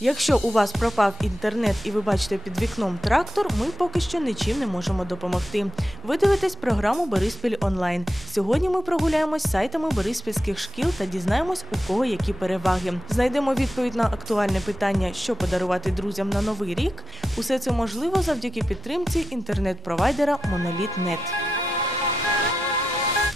Якщо у вас пропав інтернет і ви бачите під вікном трактор, ми поки що нічим не можемо допомогти. Ви дивитесь програму Бориспіль онлайн. Сьогодні ми прогуляємось сайтами бориспільських шкіл та дізнаємось, у кого які переваги. Знайдемо відповідь на актуальне питання, що подарувати друзям на новий рік. Усе це можливо завдяки підтримці інтернет-провайдера Monolith.net.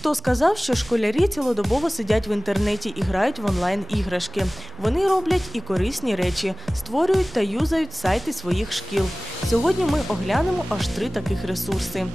Хто сказав, що школярі цілодобово сидять в інтернеті і грають в онлайн-іграшки? Вони роблять і корисні речі, створюють та юзають сайти своїх шкіл. Сьогодні ми оглянемо аж три таких ресурси.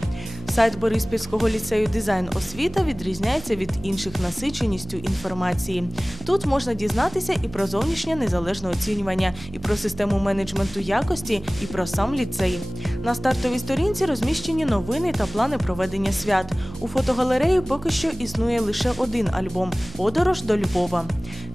Сайт Бориспільського ліцею дизайн освіта відрізняється від інших насиченістю інформації. Тут можна дізнатися і про зовнішнє незалежне оцінювання, і про систему менеджменту якості, і про сам ліцей. На стартовій сторінці розміщені новини та плани проведення свят. У фотогалереї поки що існує лише один альбом Подорож до Львова.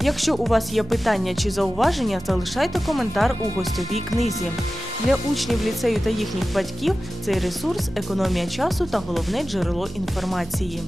Якщо у вас є питання чи зауваження, залишайте коментар у гостьовій книзі. Для учнів ліцею та їхніх батьків цей ресурс економія часу та головне джерело інформації.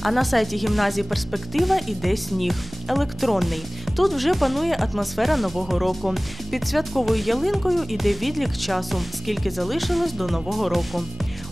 А на сайті гімназії Перспектива іде сніг електронний. Тут вже панує атмосфера нового року. Під святковою ялинкою іде відлік часу, скільки залишилось до нового року.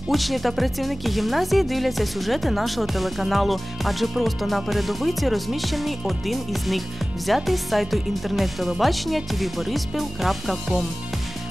Учні та працівники гімназії дивляться сюжети нашого телеканалу, адже просто на передовиці розміщений один із них, взятий з сайту інтернет-телебачення tvborispil.com.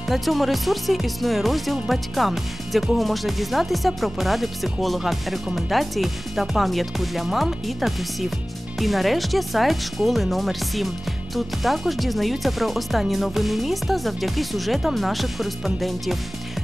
На цьому ресурсі існує розділ Батькам, з якого можна дізнатися про поради психолога, рекомендації та пам'ятку для мам і татусів. І нарешті сайт школи номер 7 Тут також дізнаються про останні новини міста завдяки сюжетам наших кореспондентів.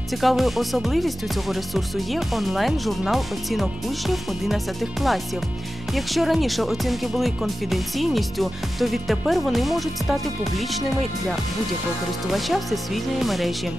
Цікавою особливістю цього ресурсу є онлайн-журнал оцінок учнів 11 класів. Якщо раніше оцінки були конфіденційністю, то відтепер вони можуть стати публічними для будь-якого користувача всесвітньої мережі.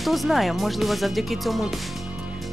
Хто знає, можливо, завдяки цьому.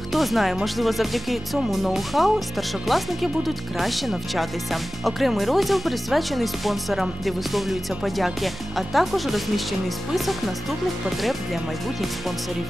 Хто знає, можливо, завдяки цьому ноу-хау старшокласники будуть краще навчатися. Окремий розділ присвячений спонсорам, де висловлюються подяки, а також розміщений список наступних потреб для майбутніх спонсорів.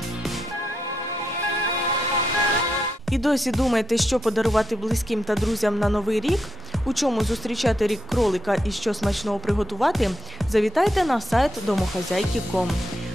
І досі думаєте, що подарувати близьким та друзям на новий рік? У чому зустрічати рік кролика і що смачного приготувати? Завітайте на сайт домохазяйки.ком.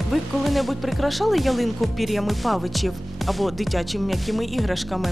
Ви коли-небудь прикрашали ялинку пір'ями павичів або дитячими м'якими іграшками?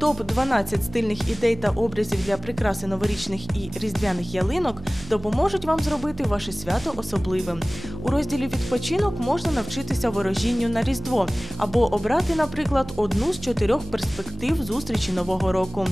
Топ 12 стильних ідей та образів для прикраси новорічних і різдвяних ялинок допоможуть вам зробити ваше свято особливим. У розділі відпочинок можна навчитися ворожінню на різдво або обрати, наприклад, одну з чотирьох перспектив зустрічі нового року.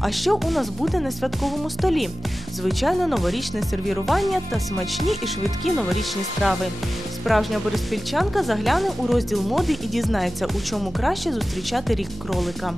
А що у нас буде на святковому столі? Звичайно, новорічне сервірування та смачні і швидкі новорічні страви. Справжня бориспільчанка загляне у розділ моди і дізнається, у чому краще зустрічати рік кролика.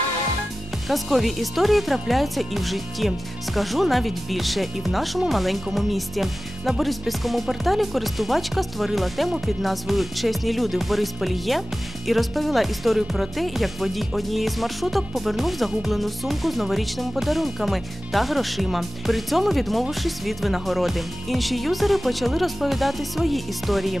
Казкові історії трапляються і в житті. Скажу навіть більше, і в нашому маленькому місті. На Бориспільському порталі користувачка створила тему під назвою Чесні люди в Борисполі є і розповіла історію про те, як водій однієї з маршруток повернув загублену сумку з новорічними подарунками та грошима, при цьому відмовившись від винагороди. Інші юзери почали розповідати свої історії.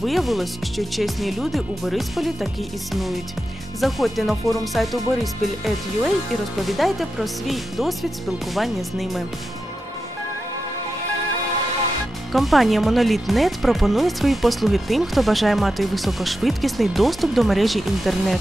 Виявилось, що чесні люди у Борисполі таки існують. Заходьте на форум сайту Бориспіль.ua і розповідайте про свій досвід спілкування з ними. Компанія Monolith.net пропонує свої послуги тим, хто бажає мати високошвидкісний доступ до мережі інтернет.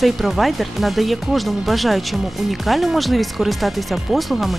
Цей провайдер надає кожному бажаючому унікальну можливість скористатися послугами